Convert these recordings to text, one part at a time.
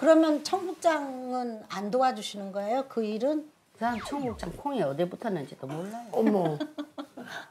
그러면 청국장은 안 도와주시는 거예요? 그 일은? 난 청국장 콩이 어디 붙었는지도 몰라요. 어머.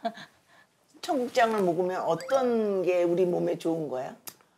청국장을 먹으면 어떤 게 우리 몸에 좋은 거야?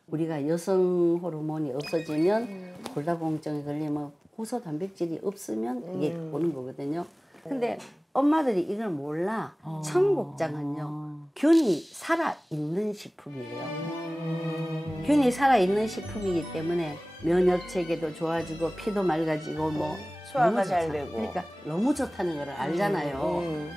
우리가 여성 호르몬이 없어지면 골다공증에 걸리면 호소 단백질이 없으면 그게 오는 거거든요. 근데 엄마들이 이걸 몰라. 청국장은요 균이 살아 있는 식품이에요. 균이 살아 있는 식품이기 때문에 면역 체계도 좋아지고 피도 맑아지고 뭐 소화가 잘. 되고. 그러니까 너무 좋다는 걸 알잖아요. 음.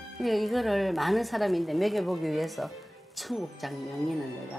그러니까 이거를 많은 사람인데 먹여보기 위해서 청국장 명의는 내가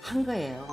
한 거예요.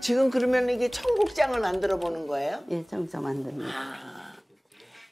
지금 그러면 이게 청국장을 만들어 보는 거예요? 예, 청국장 만듭니다.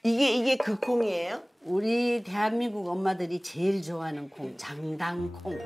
이게 이게 그 콩이에요? 우리 대한민국 엄마들이 제일 좋아하는 콩, 장당콩.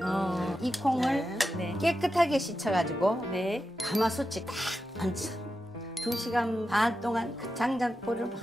이 콩을 네. 깨끗하게 씻어가지고 네. 가마솥에 딱 얹혀. 두 시간 반 동안 그 장작불을 막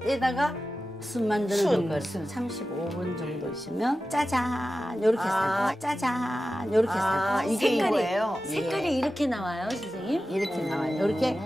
떼다가 순 만드는 순, 걸 35분 정도 있으면 짜잔 요렇게 아. 살고 짜잔 요렇게 아, 살고 이게 색깔이- 이거예요? 색깔이 이렇게 나와요, 선생님? 이렇게 나와요. 이렇게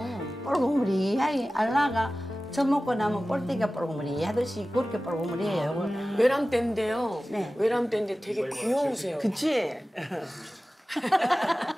뽀글무리하게 알라가 젖 먹고 나면 꼴대기가 뽀글무리 하듯이 그렇게 뽀글무리해요. 외람된데요. 네. 외람된데 되게 귀여우세요. 그치?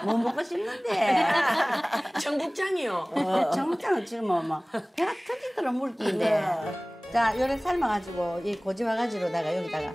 못 먹고 싶는데 청국장이요. 정장은 지금 뭐, 뭐 배가 터지도록 물기인데 자 요래 삶아가지고 이 고지 바가지로다가 여기다가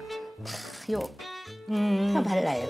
탁요 펴 발라요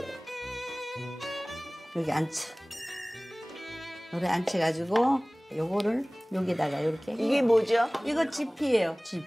여기 앉혀 요래 앉혀가지고 요거를 여기다가 이렇게 이게 뭐죠? 이거 지피예요 집.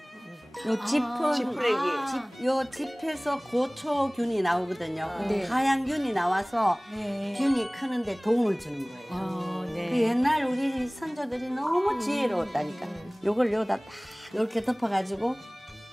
요 짚은 지푸레기. 집, 요 짚에서 고초균이 나오거든요. 네. 하양균이 나와서 네. 균이 크는데 도움을 주는 거예요. 아, 그 네. 옛날 우리 선조들이 너무 지혜로웠다니까. 요걸 여기다 딱 이렇게 덮어가지고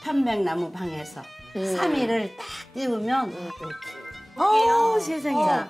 편백나무 방에서 삼일을딱 띄우면 이렇게. 어, 세상에. 자,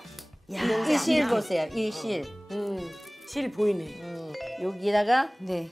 이실 보세요. 이 실. 음, 실 보이네. 여기다가 네.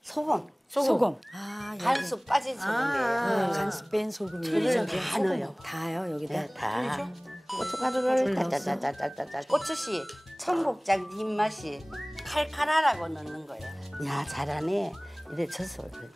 소금. 소금. 아, 여기. 간수 빠진 소금이에요. 간수 뺀 소금이. 이걸 다 넣어요. 다요, 여기다. 네, 다. 고춧가루를 짜짜짜짜짜짜 고추씨 청국장 뒷맛이 칼칼하라고 넣는 거예요. 야 잘하네. 이래 그래.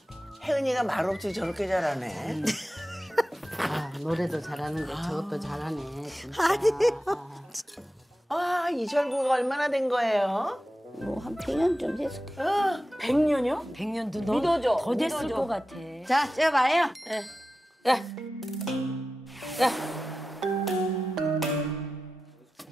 혜은이가 말없이 저렇게 잘하네. 아 노래도 잘하는데 저것도 잘하네. 진짜. 아, 이 절구가 얼마나 된 거예요? 뭐 한 100년쯤 됐을 거예요. 어, 100년이요? 100년도 더, 믿어줘, 더 됐을 믿어줘. 것 같아. 자, 쪄봐요.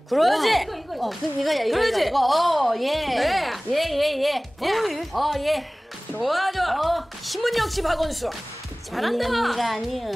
그러지. 어, 그 이거야, 이거. 그러지? 이거. 어, 예. 네. 예, 예, 예. 어, 예. 좋아 좋아. 어. 힘은 역시 박원수. 잘한다. 이가 아니야.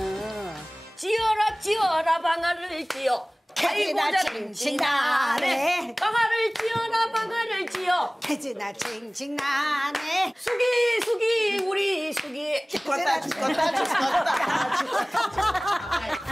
지어라 지어라 방아를 지어. 해지나 칭칭나네. 방아를 지어라 방아를 지어. 해지나 칭칭나네. 수기 수기 우리 수기. 죽었다, 죽었다, 죽었다.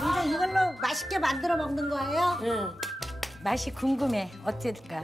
근데 이걸로 맛있게 만들어 먹는 거예요? 응. 맛이 궁금해. 어떨까?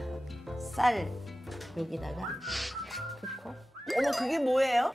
쌀 여기다가 탁 어머, 그게 뭐예요?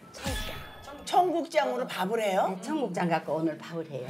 청국장으로 밥을 해요? 넣고 청국장 갖고 오늘 밥을 해요.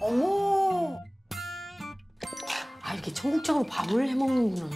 어머. 아 이렇게 청국장으로 밥을 해 먹는구나.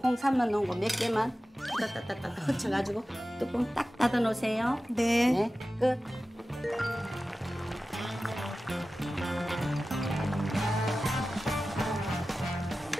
콩 삶아 놓은 거 몇 개만 따따따따 흩쳐가지고 뚜껑 딱 닫아 놓으세요. 네. 네, 끝.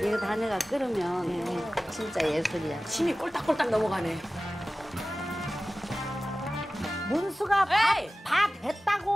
이거 다 내가 끓으면 진짜 예술이야. 침이 꼴딱꼴딱 넘어가네. 문수가 에이! 밥 했다고.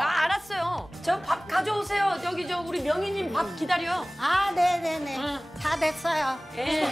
아 알았어요. 저 밥 가져오세요. 저기 저 우리 명희님 밥 기다려. 아, 네네네. 응. 다 됐어요. 예.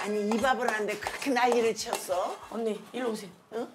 아니, 이 밥을 하는데 그렇게 난리를 쳤어? 언니 일로 오세요.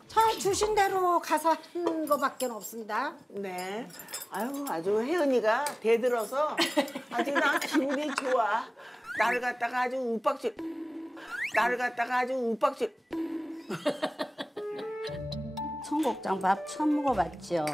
저 주신 대로 가서 한 거밖에 없습니다. 네. 아유, 아주 혜은이가 대들어서 아주 나 기분이 좋아. 나를 갖다가 아주 욱박질. 나를 갖다가 아주 욱박질. 청국장 밥 처음 먹어봤죠?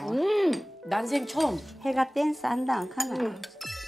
난생 처음. 해가 댄스 한다 안 카나?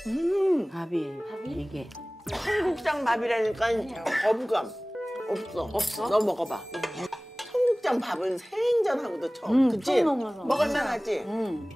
음, 밥이 이게 청국장 밥이라니까 거부감 없어. 없어? 너 먹어봐. 청국장 밥은 생전하고도 처음. 음, 그치? 처음 먹어서. 먹을만하지? 음.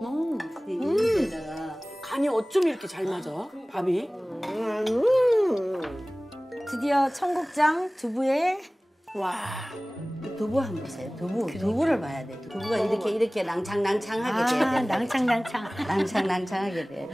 너무 이에다가 간이 어쩜 이렇게 잘 맞아? 밥이? 음. 드디어 청국장 두부에 와. 두부 한번 보세요. 두부 두부를 봐야 돼. 두부가 이렇게 이렇게 낭창낭창하게 돼야 아 돼. 낭창낭창. 낭창낭창하게 돼.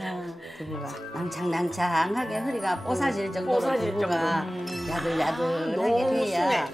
두부가 낭창낭창하게 허리가 뽀사질 정도로 뽀사질 두부가 야들야들하게 너무 돼야.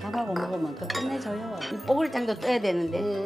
밥하고 먹으면 더 끝내줘요. 이 뽀글장도 떠야 되는데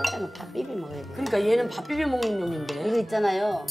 음. 뽀글장은 밥 비비 먹어야 돼. 그러니까 얘는 밥 비벼 먹는 놈인데. 이거 있잖아요.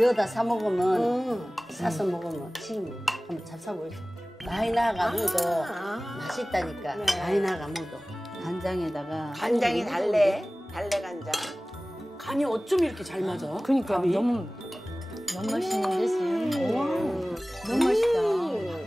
여다 사 먹으면 음. 싸서 먹으면 지금 한번 잡숴보세요. 많이 나가 무도 아. 맛있다니까. 네. 많이 나가 무도 간장에다가 간장이 달래. 달래 간장. 간이 어쩜 이렇게 잘 맞아? 그러니까 밥이? 너무 너무 맛있는데 쌤. 음. 너무 맛있다. 음.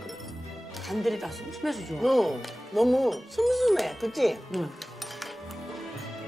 간들이 다 슴슴해서 좋아. 음. 너무 슴슴해. 그치?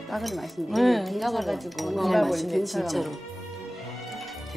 따그리 맛있네. 네, 김. 싸가지고 누가 맛있네 진짜로.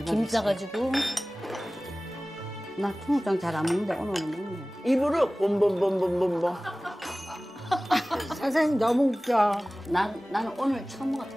김 싸가지고 나 청국장 잘 안 먹는데 오늘은 먹네. 입으로 봄봄봄봄봄봄. 선생님 너무 웃겨. 나 나는 오늘 처음 먹었다.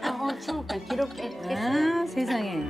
나 오늘 청국장 기록 깼 깼어. 아 세상에.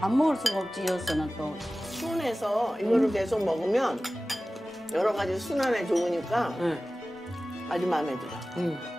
안 먹을 수가 없지 여서는 또. 순해서 이거를 계속 먹으면 여러 가지 순환에 좋으니까 응. 아주 마음에 들어. 응.